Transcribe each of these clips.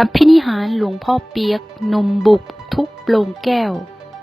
อภินิหารหลวงพ่อเปียกนมบุก ทุบโลงแก้ว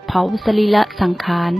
เผาสรีระสังขาร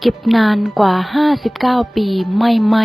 เก็บนานกว่า59ปีไม่ไหม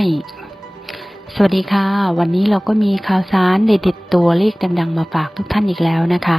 สวัสดีค่ะ วันนี้เราก็มีข่าวสารเด็ดๆตัวเลขดังๆมาฝากทุกท่านอีกแล้วนะคะ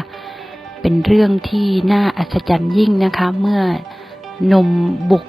เป็นเรื่องที่น่าอัศจรรย์ยิ่งนะคะ เมื่อนมบุก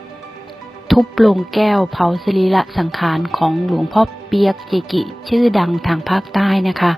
ทุบโลงแก้วเผาสรีระสังขารของหลวงพ่อเปียกเจกิ ชื่อดังทางภาคใต้นะคะ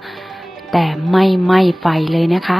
แต่ไม่ไหม้ไฟเลยนะคะ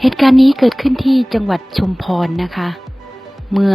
เหตุการณ์นี้เกิดขึ้นที่จังหวัดชุมพรนะคะ เมื่อ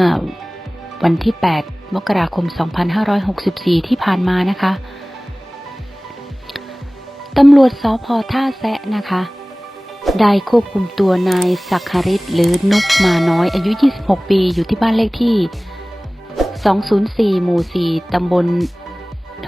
วันที่ 8 มกราคม 2564 ที่ผ่านมานะคะตำรวจสพท่าแซะนะคะ ได้ควบคุมตัวนายสักคริตหรือนุกมาน้อยอายุ 26 ปีอยู่ที่บ้านเลขที่ 204 หมู่ 4 ตำบล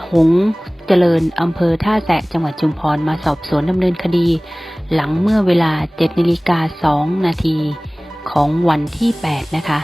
หงส์ เจริญอำเภอท่าแสะจังหวัดชุมพรมาสอบสวนดำเนินคดี หลังเมื่อเวลา7นาฬิกา2นาทีของวันที่ 8 นะคะ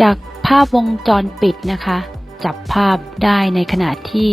จากภาพวงจรปิดนะคะ จับภาพได้ในขณะที่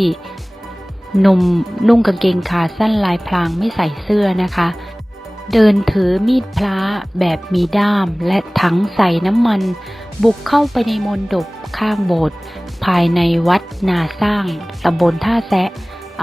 หนุ่มนุ่งกางเกงขาสั้นลายพรางไม่ใส่เสื้อนะคะ เดินถือมีดพระแบบมีด้าม และถังใส่น้ำมัน บุกเข้าไปในมณฑป ข้างโบสถ์ภายในวัดนาสร้างตำบลท่าแซะ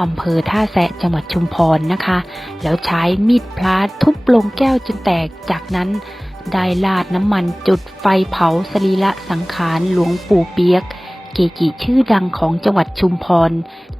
อำเภอท่าแซะจังหวัดชุมพรนะคะ แล้วใช้มีดพระทุบลงแก้วจนแตกจากนั้นได้ลาดน้ำมันจุดไฟเผาสรีระสังขารหลวงปู่เปียก เกจิชื่อดังของจังหวัดชุมพร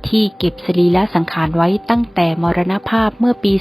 ที่เก็บสรีระสังขารไว้ตั้งแต่มรณภาพเมื่อปี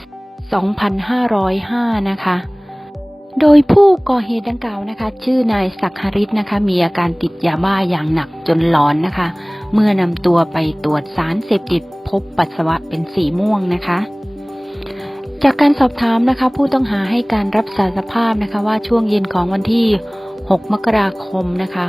2505 นะคะ โดยผู้ก่อเหตุดังกล่าวนะคะ ชื่อนายศักหริตนะคะ มีอาการติดยาบ้าอย่างหนักจนหลอนนะคะ เมื่อนำตัวไปตรวจสารเสพติดพบปัสสาวะเป็นสีม่วงนะคะ จากการสอบถามนะคะ ผู้ต้องหาให้การรับสารภาพนะคะ ว่าช่วงเย็นของวันที่ 6 มกราคมนะคะ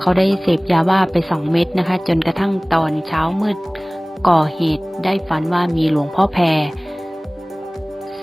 เขาได้เสพยาบ้าไป 2 เม็ดนะคะ จนกระทั่งตอนเช้ามืดก่อเหตุได้ฝันว่ามีหลวงพ่อแพร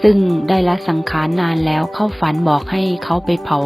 ซึ่งได้ละสังขารนานแล้วเข้าฝันบอกให้เขาไปเผา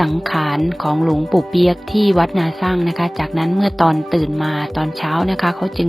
สังขารของหลวงปู่เปียกที่วัดนาสร้างนะคะ จากนั้นเมื่อตอนตื่นมาตอนเช้านะคะ เขาจึง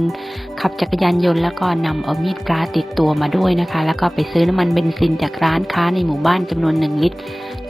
ขับจักรยานยนต์แล้วก็นำเอามีดพระติดตัวมาด้วยนะคะ แล้วก็ไปซื้อน้ำมันเบนซินจากร้านค้าในหมู่บ้านจำนวนหนึ่งลิตร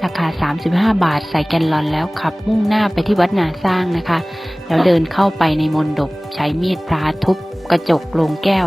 ราคา 35 บาท ใส่แกนลอนแล้วขับมุ่งหน้าไปที่วัดนาสร้างนะคะ แล้วเดินเข้าไปในมณฑปใช้มีดพระทุบกระจกโลงแก้ว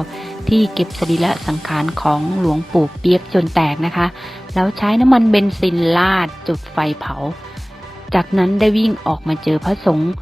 ที่เก็บสรีระสังขารของหลวงปู่เปียกจนแตกนะคะ แล้วใช้น้ำมันเบนซินลาดจุดไฟเผา จากนั้นได้วิ่งออกมาเจอพระสงฆ์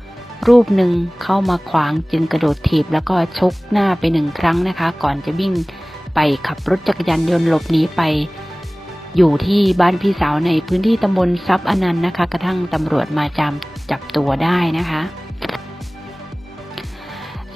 รูปหนึ่งเข้ามาขวางจึงกระโดดถีบแล้วก็ชกหน้าไปหนึ่งครั้งนะคะ ก่อนจะวิ่งไปขับรถจักรยานยนต์หลบหนีไป อยู่ที่บ้านพี่สาวในพื้นที่ตำบลทรัพย์อนันต์นะคะ กระทั่งตำรวจมาจำจับตัวได้นะคะ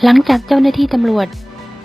หลังจากเจ้าหน้าที่ตำรวจ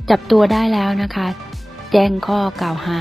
จับตัวได้แล้วนะคะ แจ้งข้อกล่าวหา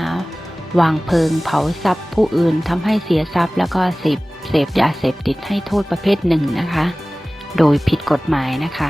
วางเพลิงเผาทรัพย์ผู้อื่นทำให้เสียทรัพย์แล้วก็เสพเสพยาเสพติดให้โทษประเภทหนึ่งนะคะ โดยผิดกฎหมายนะคะ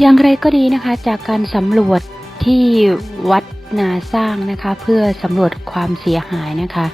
อย่างไรก็ดีนะคะ จากการสำรวจที่วัดนาสร้างนะคะ เพื่อสำรวจความเสียหายนะคะ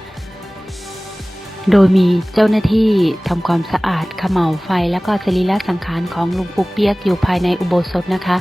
โดยมีเจ้าหน้าที่ทำความสะอาดขม่าไฟ แล้วก็สรีระสังขารของลุงปู่เปียกอยู่ภายในอุโบสถนะคะ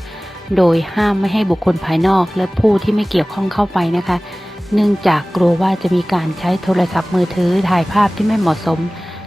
โดยห้ามไม่ให้บุคคลภายนอกและผู้ที่ไม่เกี่ยวข้องเข้าไปนะคะ เนื่องจากกลัวว่าจะมีการใช้โทรศัพท์มือถือถ่ายภาพที่ไม่เหมาะสม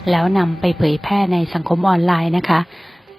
แล้วนำไปเผยแพร่ในสังคมออนไลน์นะคะ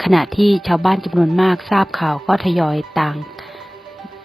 ขณะที่ชาวบ้านจำนวนมากทราบข่าวก็ทยอยต่าง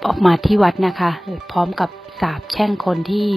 ออกมาที่วัดนะคะ พร้อมกับสาบแช่งคนที่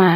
มา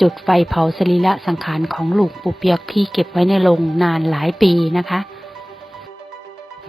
จุดไฟเผาสรีระสังขารของหลวงปู่เปียกที่เก็บไว้ในโรงนานหลายปีนะคะ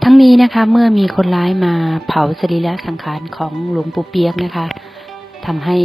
ทั้งนี้นะคะเมื่อมีคนร้ายมาเผาสรีระสังขารของหลวงปู่เปียกนะคะทำให้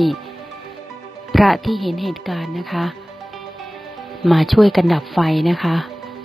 พระที่เห็นเหตุการณ์นะคะ มาช่วยกันดับไฟนะคะ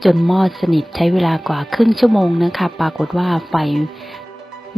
จนมอดสนิทใช้เวลากว่าครึ่งชั่วโมงนะคะ ปรากฏว่าไฟ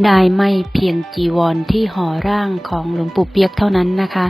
ได้ไหม่เพียงจีวรที่ห่อร่างของหลวงปู่เปียกเท่านั้นนะคะ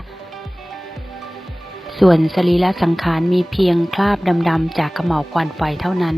ส่วนสรีระสังขารมีเพียงคราบดำๆจากกระหมาควันไฟเท่านั้น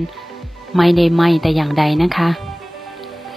ไม่ได้ไหมแต่อย่างใดนะคะ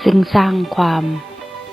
ซึ่งสร้างความ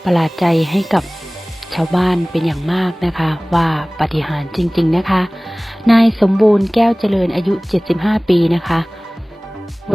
ประหลาดใจให้กับชาวบ้านเป็นอย่างมากนะคะ ว่าปฏิหารจริง ๆนะคะ นายสมบูรณ์แก้วเจริญอายุ 75 ปีนะคะ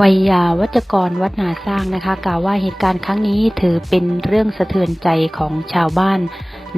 วัยยาวัจกรวัดนาสร้างนะคะ กล่าวว่าเหตุการณ์ครั้งนี้ถือเป็นเรื่องสะเทือนใจของชาวบ้าน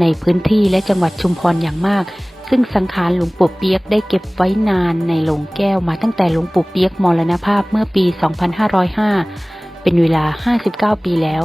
ในพื้นที่และจังหวัดชุมพรอย่างมาก ซึ่งสังขารหลวงปู่เปียกได้เก็บไว้นานในโลงแก้วมาตั้งแต่หลวงปู่เปียกมรณภาพเมื่อปี 2505 เป็นเวลา 59 ปีแล้ว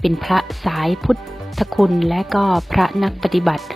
เป็นพระสายพุทธคุณและก็พระนักปฏิบัติ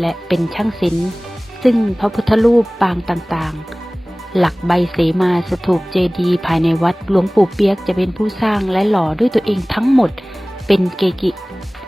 และเป็นช่างศิลป์ซึ่งพระพุทธรูปปางต่างๆ หลักใบเสมาสถูปเจดีย์ภายในวัดหลวงปู่เปียกจะเป็นผู้สร้างและหล่อด้วยตัวเองทั้งหมด เป็นเกจิ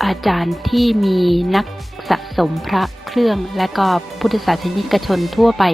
อาจารย์ที่มีนักสะสมพระเครื่องและก็พุทธศาสนิกชนทั่วไป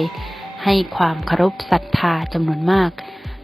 ให้ความเคารพศรัทธาจำนวนมาก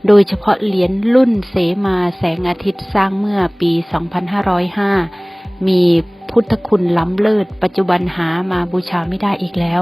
โดยเฉพาะเหรียญรุ่นเสมาแสงอาทิตย์สร้างเมื่อปี 2505 มีพุทธคุณล้ำเลิศ ปัจจุบันหามาบูชาไม่ได้อีกแล้ว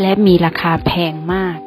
และมีราคาแพงมาก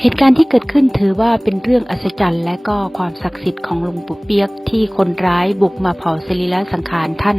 เหตุการณ์ที่เกิดขึ้นถือว่าเป็นเรื่องอัศจรรย์ และก็ความศักดิ์สิทธิ์ของหลวงปู่เปียกที่คนร้ายบุกมาเผาสรีระสังขารท่าน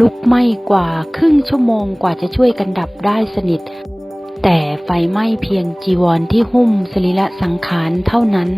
ลุกไหม้กว่าครึ่งชั่วโมงกว่าจะช่วยกันดับได้สนิท แต่ไฟไหม้เพียงจีวรที่หุ้มสรีระสังขารเท่านั้น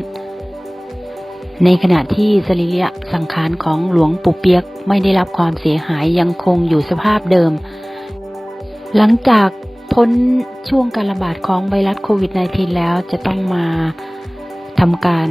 ในขณะที่สรีระสังขารของหลวงปู่เปียกไม่ได้รับความเสียหายยังคงอยู่สภาพเดิม หลังจากพ้นช่วงการระบาดของไวรัสโควิด -19 แล้วจะต้องมาทำการ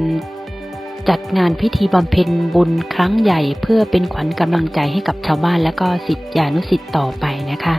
จัดงานพิธีบำเพ็ญบุญครั้งใหญ่ เพื่อเป็นขวัญกำลังใจให้กับชาวบ้านและก็สิทธิานุสิทธิ์ต่อไปนะคะ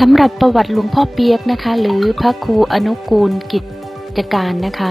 สำหรับประวัติหลวงพ่อเปียกนะคะ หรือพระครูอนุกูลกิจการนะคะ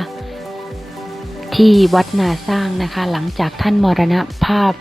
ที่วัดนาสร้างนะคะ หลังจากท่านมรณภาพ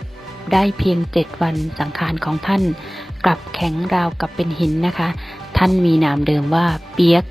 ได้เพียงเจ็ดวันสังขารของท่านกลับแข็งราวกับเป็นหินนะคะ ท่านมีนามเดิมว่าเปียก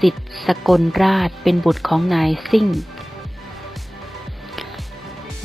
สิทธิสกลราชเป็นบุตรของนายซิ่ง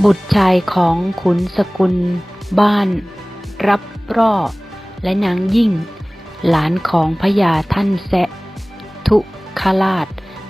บุตรชายของขุนสกุลบ้านรับร่อและนางยิ่ง หลานของพญาท่านแซะ ทุคราช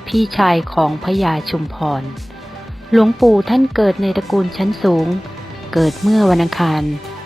พี่ชายของพญาชุมพร หลวงปู่ท่านเกิดในตระกูลชั้นสูง เกิดเมื่อวันอังคาร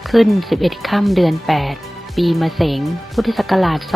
ขึ้น 11 ค่ำเดือน 8 ปีมะเสง พุทธศักราช 2435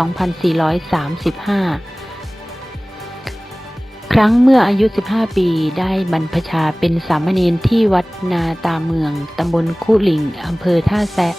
ครั้งเมื่ออายุ 15 ปีได้บรรพชาเป็นสามเณรที่วัดนาตาเมือง ตำบลคุลิง อำเภอท่าแซะ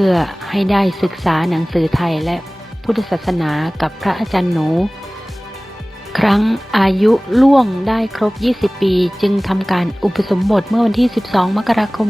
พื่อให้ได้ศึกษาหนังสือไทยและพุทธศาสนากับพระอาจารย์หนู ครั้งอายุล่วงได้ครบ 20 ปี จึงทำการอุปสมบทเมื่อวันที่ 12 มกราคม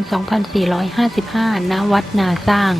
2455 ณ วัดนาสร้าง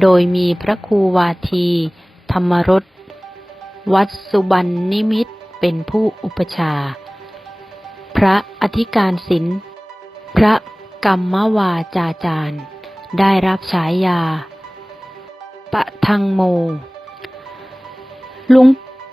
โดยมีพระครูวาที ธรรมรสวัดสุบรรณนิมิตเป็นผู้อุปชา พระอธิการศิลป์พระกรรมวาจาจารย์ ได้รับฉายา ปะทังโม หลวง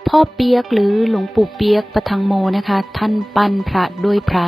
พ่อเปียกหรือหลวงปู่เปียกปะทังโมนะคะ ท่านปั้นพระด้วยพระ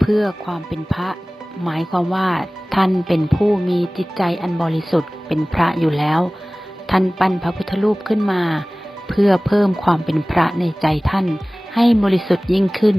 เพื่อความเป็นพระ หมายความว่าท่านเป็นผู้มีจิตใจอันบริสุทธิ์เป็นพระอยู่แล้ว ท่านปั้นพระพุทธรูปขึ้นมา เพื่อเพิ่มความเป็นพระในใจท่าน ให้บริสุทธิ์ยิ่งขึ้น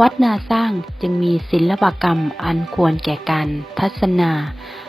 วัดนาสร้างจึงมีศิลปกรรมอันควรแก่การทัศนา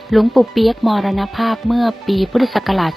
หลวงปู่เปียกมรณภาพเมื่อปีพุทธศักราช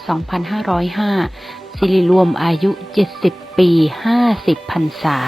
2505 สิริรวมอายุ 70 ปี 50 พรรษา